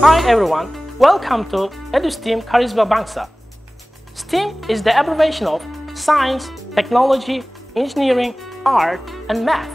Hi everyone, welcome to EduSTEAM Kharisma Bangsa. STEAM is the abbreviation of Science, Technology, Engineering, Art and Math.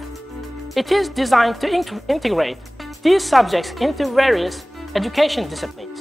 It is designed to int integrate these subjects into various education disciplines.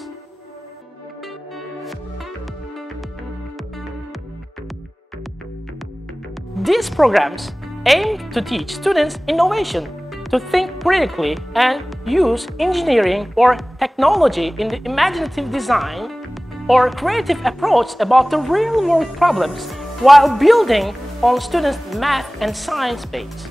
These programs aim to teach students innovation, to think critically and use engineering or technology in the imaginative design or creative approach about the real-world problems while building on students' math and science base.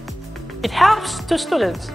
It helps the students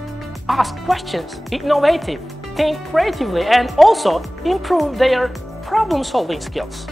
ask questions, be innovative, think creatively, and also improve their problem-solving skills.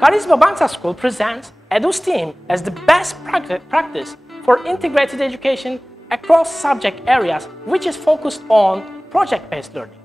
Kharisma School presents EduSTEAM as the best practice for integrated education across subject areas which is focused on project-based learning.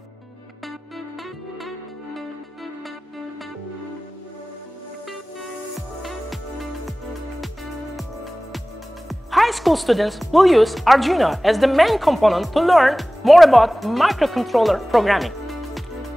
High school students will use Arduino as the main component to learn more about microcontroller programming.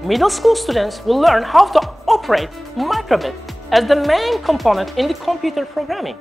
Middle school students will learn how to operate micro:bit as the main component in the computer programming.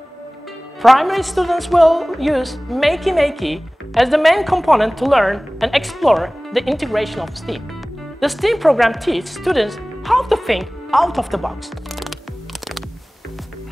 Primary students will use Makey Makey as the main component to learn and explore the integration of STEAM. The STEAM program teaches students how to think out of the box.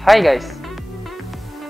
Hi guys!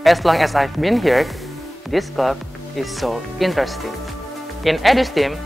As long as I've been here, this club is so interesting. In EduSTEAM,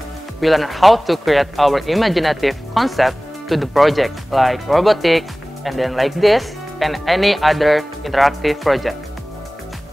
we learn how to create our imaginative concept to the project like robotics, and then like this and any other interactive project.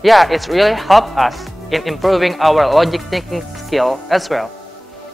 Yeah, it's really helped us in improving our logic thinking skill as well.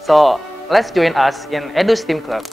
So let's join us in EduSTEAM Club.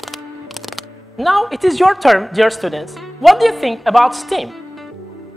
Now it is your turn, dear students. What do you think about STEAM?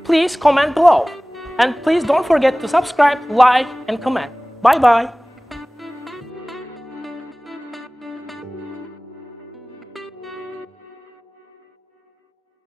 Please comment below. And please don't forget to subscribe, like, and comment. Bye-bye.